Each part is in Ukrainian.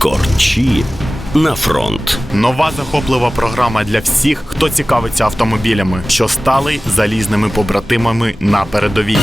Корчі на фронт. Нова захоплива програма для всіх, хто цікавиться автомобілями, що стали залізними побратимами на передовій.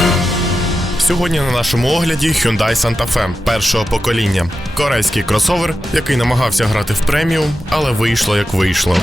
Сьогодні на нашому огляді Hyundai Santa Fe першого покоління. Корейський кросовер, який намагався грати в преміум, але вийшло як вийшло.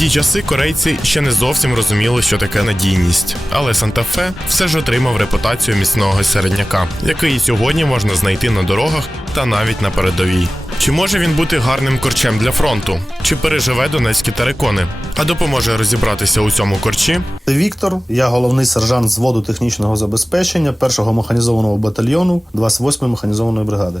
Ті часи корейці ще не зовсім розуміли, що таке надійність. Але Санта-Фе все ж отримав репутацію міцного середняка, який і сьогодні можна знайти на дорогах та навіть на передовій. Чи може він бути гарним корчем для фронту? Чи переживе донецькі терикони? А допоможе розібратися у цьому корчі Віктор, я головний сержант зводу технічного забезпечення першого механізованого батальйону 28-ї механізованої бригади.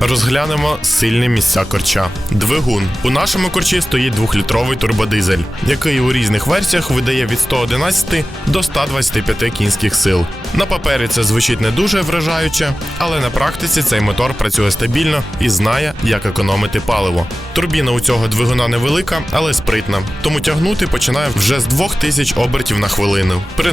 Розглянемо сильні місця корча. Двигун. У нашому корчі стоїть двохлітровий турбодизель, який у різних версіях видає від 111 до 125 кінських сил. На папері це звучить не дуже вражаюче, але на практиці цей мотор працює стабільно і знає, як економити паливо. Турбіна у цього двигуна невелика, але спритна, тому тягнути починає вже з 2000 обертів на хвилину. При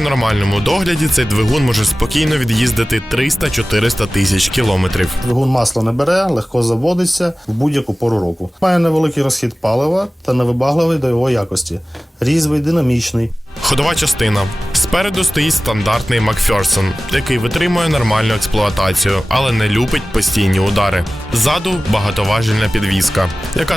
нормальному догляді цей двигун може спокійно від'їздити 300-400 тисяч кілометрів. Двигун масло не бере, легко заводиться в будь-яку пору року. Має невеликий розхід палива та невибагливий до його якості. Різвий, динамічний. Ходова частина. Спереду стоїть стандартний Макферсон, який витримує нормальну експлуатацію, але не любить постійні удари. Ззаду багатоважільна підвізка, яка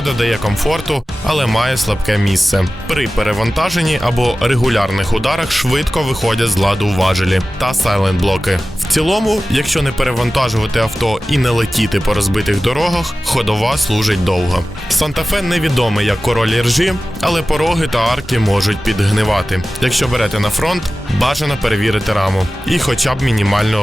додає комфорту, але має слабке місце. При перевантаженні або регулярних ударах швидко виходять з ладу важелі та сайлент блоки. В цілому, якщо не перевантажувати авто і не летіти по розбитих дорогах, ходова служить довго. Санта-Фе невідомий як король іржі, але пороги та арки можуть підгнивати. Якщо берете на фронт, бажано перевірити раму і хоча б мінімально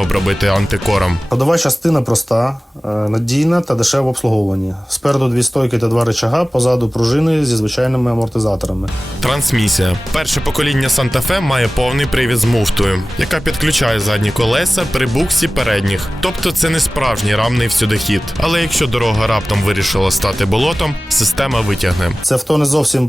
обробити антикором. Ходова частина проста, е, надійна та дешево в обслуговуванні. Спереду дві стойки та два рычага, позаду пружини зі звичайними амортизаторами. Трансмісія. Перше покоління Fe має повний привід з муфтою, яка підключає задні колеса при буксі передніх. Тобто це не справжній рамний всюдихід. Але якщо дорога раптом вирішила стати болотом, система витягне. Це авто не зовсім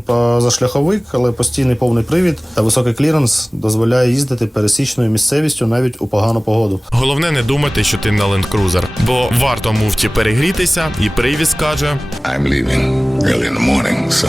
позашляховик, але постійний повний привід та високий кліренс дозволяє їздити пересічною місцевістю навіть у погану погоду. Головне не думати, що ти на лендкрузер, бо варто муфті перегрітися, і привіз каже: I'm leaving early in the morning, so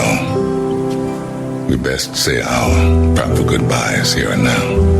we best say our proper goodbyes here and now.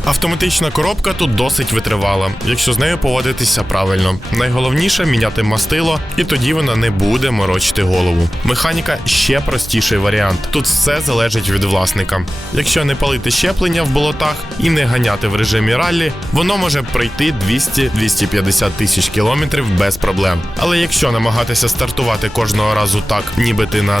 Автоматична коробка тут досить витривала, якщо з нею поводитися правильно. Найголовніше міняти мастило, і тоді вона не буде морочити голову. Механіка ще простіший варіант. Тут все залежить від власника. Якщо не палити щеплення в болотах і не ганяти в режимі раллі, воно може пройти 200-250 тисяч кілометрів без проблем. Але якщо намагатися стартувати кожного разу так, ніби ти на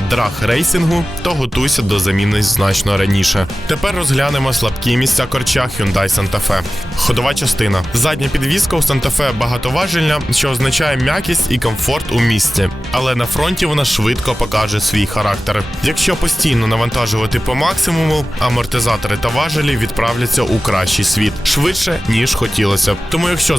драг рейсингу, то готуйся до заміни значно раніше. Тепер розглянемо слабкі місця корча Hyundai Santa Fe. Ходова частина. Задня підвізка у Santa Fe багатоважельна, що означає м'якість і комфорт у місці. Але на фронті вона швидко покаже свій характер. Якщо постійно навантажувати по максимуму, амортизатори та важелі відправляться у кращий світ швидше ніж хотілося. Тому, якщо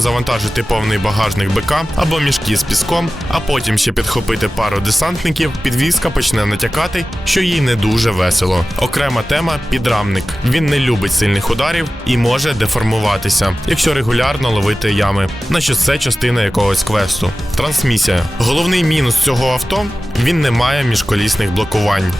завантажити повний багажник БК або мішки з піском, а потім ще підхопити пару десантників, підвізка почне натякати, що їй не дуже весело. Окрема тема підрамник. Він не любить сильних ударів і може деформуватися, якщо регулярно ловити ями, наче це частина якогось квесту. Трансмісія. Головний мінус цього авто він не має міжколісних блокувань.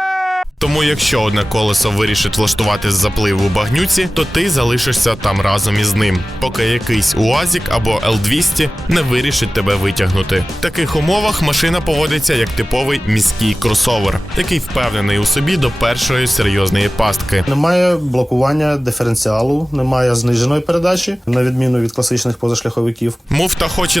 Тому, якщо одне колесо вирішить влаштувати заплив у багнюці, то ти залишишся там разом із ним, поки якийсь УАЗік або Л200 не вирішить тебе витягнути. В таких умовах машина поводиться як типовий міський кросовер, який впевнений у собі до першої серйозної пастки. Немає блокування диференціалу, немає зниженої передачі, на відміну від класичних позашляховиків. Муфта хоч і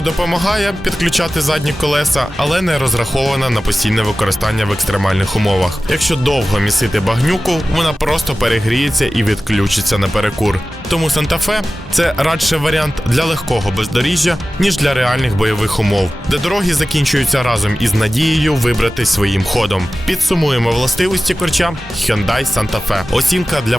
допомагає підключати задні колеса, але не розрахована на постійне використання в екстремальних умовах. Якщо довго місити багнюку, вона просто перегріється і відключиться на перекур. Тому Санта-Фе це радше варіант для легкого бездоріжжя, ніж для реальних бойових умов, де дороги закінчуються разом із надією вибрати своїм ходом. Підсумуємо властивості корча Hyundai Santa Fe. Оцінка для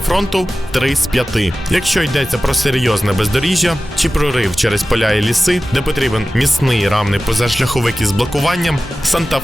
фронту 3 з 5. Якщо йдеться про серйозне бездоріжжя чи прорив через поля і ліси, де потрібен міцний рамний позашляховик із блокуванням,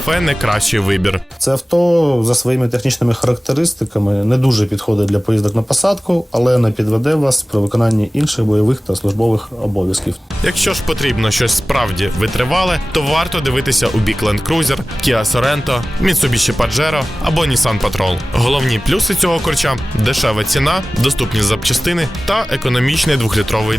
Fe не кращий вибір. Це авто за своїми технічними характеристиками не дуже підходить для поїздок на посадку, але не підведе вас при виконанні інших бойових та службових обов'язків. Якщо ж потрібно щось справді витривале, то варто дивитися у бік Land Cruiser, Kia Sorento, Mitsubishi Pajero або Nissan Patrol. Головні плюси цього корча дешева ціна, доступні запчастини та економічний двохлітровий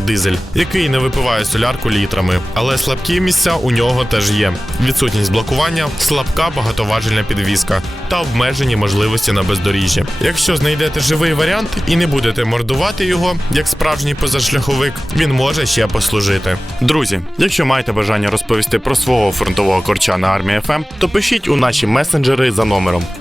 дизель, який не випиває солярку літрами. Але слабкі місця у нього теж є: відсутність блокування, слабка багатоважельна підвізка та обмежені можливості на бездоріжжі. Якщо знайдете живий варіант і не будете мордувати його як справжній позашляховик, він може ще послужити. Друзі, якщо маєте бажання розповісти про свого фронтового корча на армії ФМ, то пишіть у наші месенджери за номером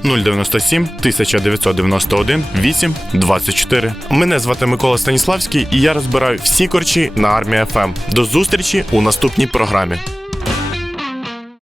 097 1991 8 24. Мене звати Микола Станіславський, і я розбираю всі корчі на армії ФМ. До зустрічі у наступній програмі.